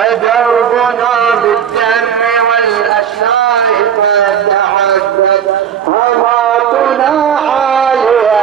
فدربنا بالدم والأشلاء قد تعدد هماتنا عالية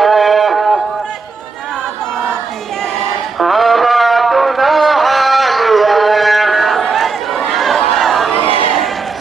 هماتنا عالية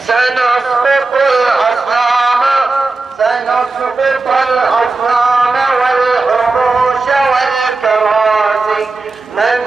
سنسقط الأصنام سنسقط الأصنام والحروش والكراسي. من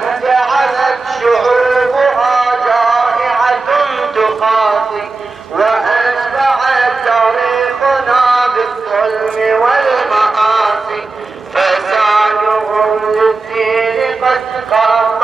الماضي وأشبع تاريخنا بالظلم والمعاصي. فسعيهم للدين قد قام.